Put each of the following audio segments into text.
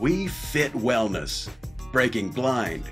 We Fit Wellness, Breaking Blind,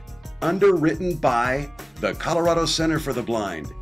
underwritten by the Colorado Center for the Blind,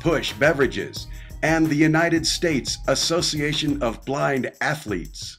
Push Beverages, and the United States Association of Blind Athletes.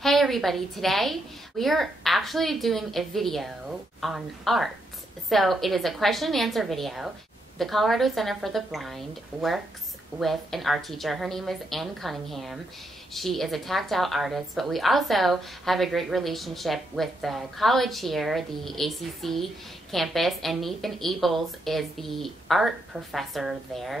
Hey everybody, today we are actually doing a video on art. So it is a question and answer video. The Colorado Center for the Blind works with an art teacher. Her name is Ann Cunningham. She is a tactile artist, but we also have a great relationship with the college here, the ACC campus, and Nathan Abels is the art professor there.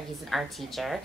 He's an art teacher,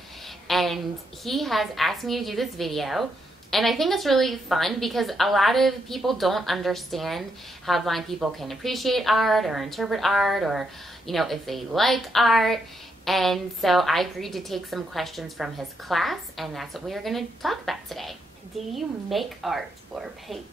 and he has asked me to do this video. And I think it's really fun because a lot of people don't understand how blind people can appreciate art or interpret art or, you know, if they like art. And so I agreed to take some questions from his class, and that's what we are going to talk about today. Do you make art or paint?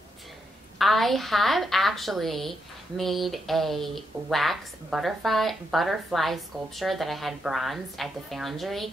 I have actually made a wax butterfly butterfly sculpture that I had bronzed at the foundry,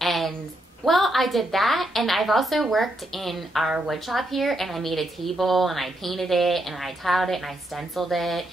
and well, I did that, and I've also worked in our wood shop here, and I made a table, and I painted it, and I tiled it, and I stenciled it,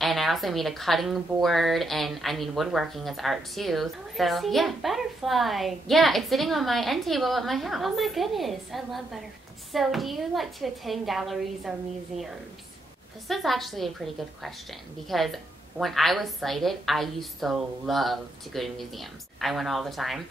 and I also made a cutting board, and I mean woodworking is art too. so yeah, butterfly. Yeah, it's sitting on my end table at my house. Oh my goodness, I love butterflies. So, do you like to attend galleries or museums? This is actually a pretty good question because when I was sighted, I used to love to go to museums. I went all the time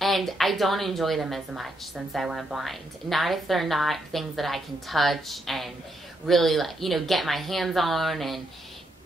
and I don't enjoy them as much since I went blind. Not if they're not things that I can touch and really like, you know, get my hands on and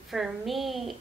for me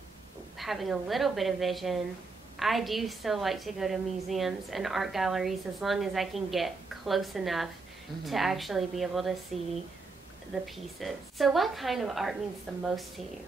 having a little bit of vision, I do still like to go to museums and art galleries as long as I can get close enough mm-hmm. to actually be able to see the pieces. So what kind of art means the most to you?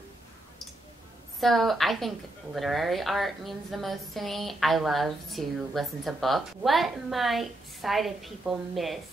So I think literary art means the most to me. I love to listen to books. What might sighted people miss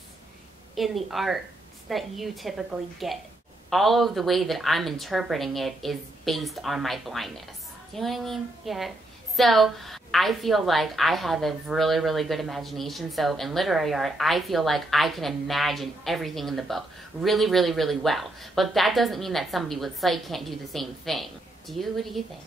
in the arts that you typically get? All of the way that I'm interpreting it is based on my blindness. Do you know what I mean? Yeah. So I feel like I have a really, really good imagination. So in literary art, I feel like I can imagine everything in the book really, really, really well. But that doesn't mean that somebody with sight can't do the same thing. Do you? What do you think?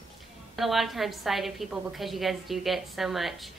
A lot of times, sighted people, because you guys do get so much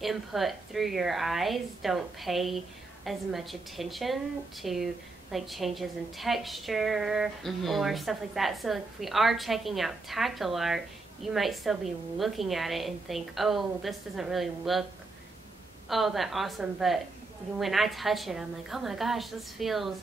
input through your eyes, don't pay as much attention to like changes in texture mm-hmm. or stuff like that. So if we are checking out tactile art, you might still be looking at it and think, "Oh, this doesn't really look all that awesome," but when I touch it, I'm like, "Oh my gosh, this feels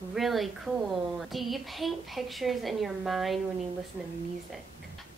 really cool. Do you paint pictures in your mind when you listen to music?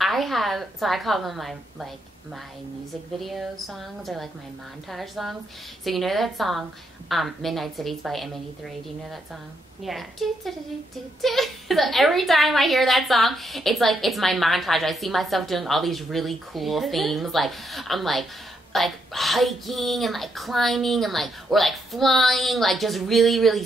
I have so I call them my like my music video songs or like my montage songs. So you know that song, um, Midnight Cities by M83. Do you know that song? Yeah. so every time I hear that song, it's like it's my montage. I see myself doing all these really cool things. Like I'm like like hiking and like climbing and like or like flying like just really really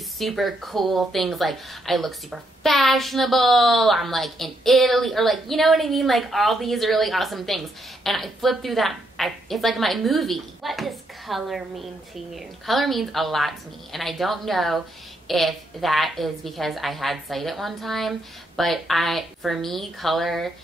super cool things. Like i look super fashionable. I'm like in italy or like you know what i mean? Like all these really awesome things. And i flip through that I, it's like my movie. What does color mean to you? Color means a lot to me. And i don't know if that is because i had sight at one time but i for me color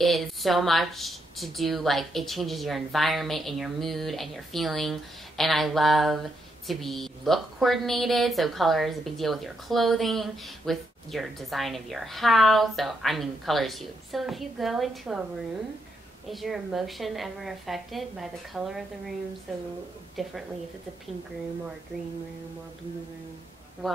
is so much to do like it changes your environment and your mood and your feeling. And i love to be look coordinated. So color is a big deal with your clothing with your design of your house. So i mean color is huge. So if you go into a room is your emotion ever affected by the color of the room? So differently if it's a pink room or a green room or a blue room? Well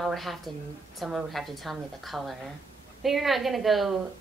i would have to someone would have to tell me the color. But you're not going to go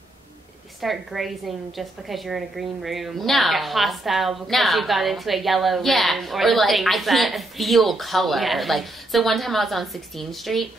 start grazing just because you're in a green room. No, or get hostile because no. you've gone into a yellow room. Yeah, or, or like I can't feel color. Yeah. Like so, one time I was on 16th Street,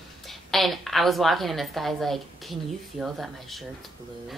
and I was walking, and this guy's like, "Can you feel that my shirt's blue?"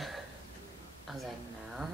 I was like, "No."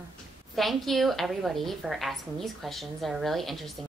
Thank you, everybody, for asking these questions. They're really interesting.